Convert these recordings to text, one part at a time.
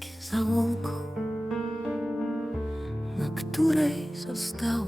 deski za na której zostało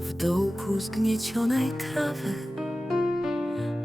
w dołku zgniecionej trawy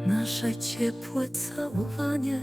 nasze ciepłe całowanie.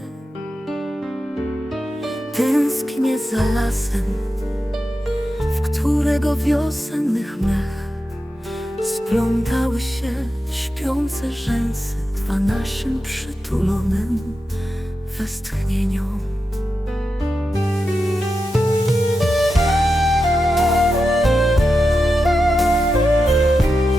Tęsknię za lasem, w którego wiosennych mech splątały się śpiące rzęsy dwa naszym przytulonym westchnieniom.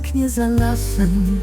Tęsknię za lasem,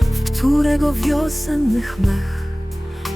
w którego wiosennych mech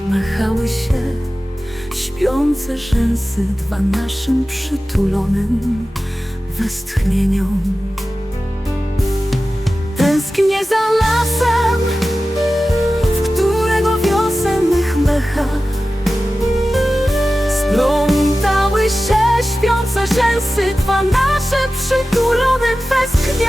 machały się śpiące rzęsy dwa naszym przytulonym westchnieniom. Tęsknię za lasem, w którego wiosennych mechach splątały się śpiące rzęsy dwa nasze przytulone westchnieniom.